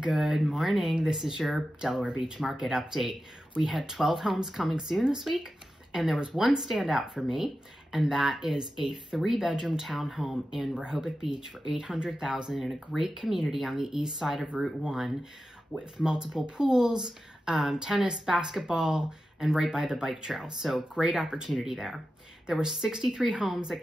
Good morning. This is your Delaware Beach Market update. We had 12 homes coming soon this week, and there was one standout for me, and that is a three bedroom townhome in Rehoboth Beach for 800,000 in a great community on the east side of Route 1 with multiple pools, um, tennis, basketball, and right by the bike trail. So great opportunity there. There were 63 homes that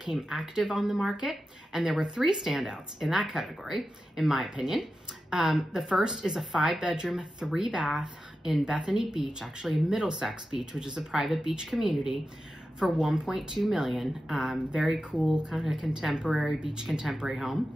came active on the market, and there were three standouts in that category, in my opinion. Um, the first is a five bedroom, three bath in Bethany Beach, actually Middlesex Beach, which is a private beach community for 1.2 million. Um, very cool, kind of contemporary, beach contemporary home.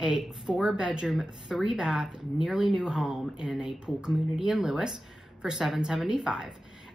A four bedroom, three bath, nearly new home in a pool community in Lewes for 775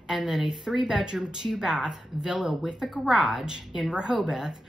and then a three bedroom, two bath villa with a garage in Rehoboth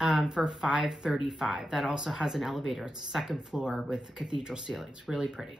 um, for 535. That also has an elevator. It's a second floor with cathedral ceilings, really pretty.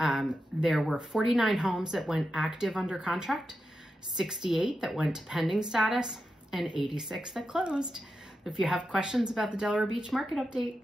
Um, there were 49 homes that went active under contract, 68 that went to pending status, and 86 that closed. If you have questions about the Delaware Beach Market Update,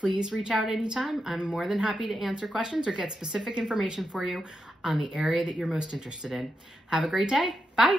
please reach out anytime. I'm more than happy to answer questions or get specific information for you on the area that you're most interested in. Have a great day. Bye.